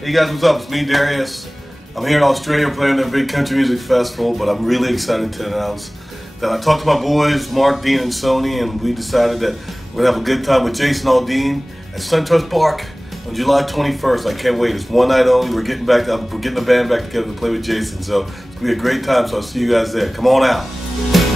Hey guys, what's up? It's me, Darius. I'm here in Australia playing the big country music festival, but I'm really excited to announce that I talked to my boys, Mark, Dean, and Soni, and we decided that we're gonna have a good time with Jason Aldean at SunTrust Park on July 21st. I can't wait. It's one night only. We're getting back. To, we're getting the band back together to play with Jason, so it's gonna be a great time. So I'll see you guys there. Come on out.